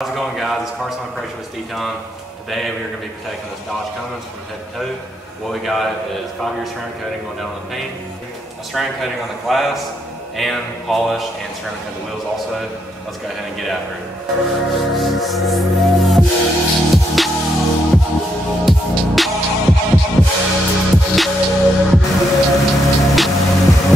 How's it going guys? It's Carson Pressure with Deton. Today we are going to be protecting this Dodge Cummins from head to toe. What we got is 5 year ceramic coating going down on the paint, a ceramic coating on the glass, and polish and ceramic coat the wheels also. Let's go ahead and get after it.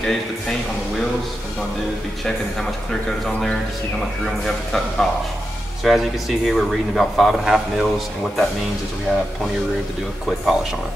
Gauge the paint on the wheels. What we're gonna do is be checking how much clear coat is on there to see how much room we have to cut and polish. So as you can see here, we're reading about five and a half mils, and what that means is we have plenty of room to do a quick polish on it.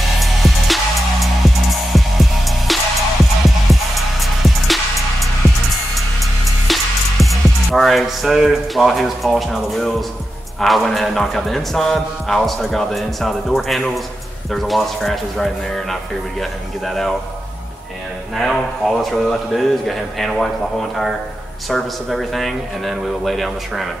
All right, so while he was polishing out the wheels, I went ahead and knocked out the inside. I also got the inside of the door handles there was a lot of scratches right in there and I figured we'd go ahead and get that out. And now all that's really left to do is go ahead and panel wipe the whole entire surface of everything and then we will lay down the ceramic.